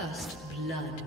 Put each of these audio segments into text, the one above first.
First blood.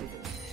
Team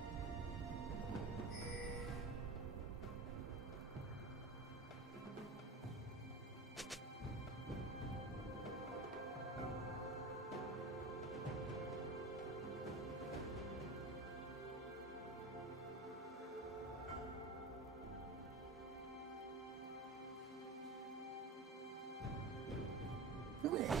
do it.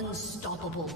Unstoppable.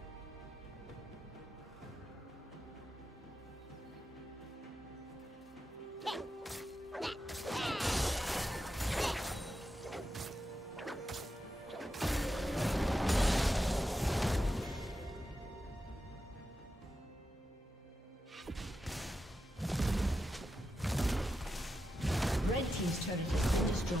Turret has been destroyed.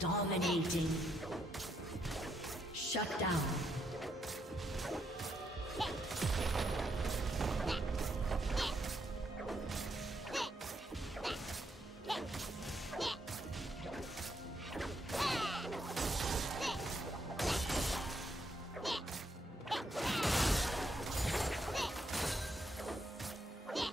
Dominating. Shut down.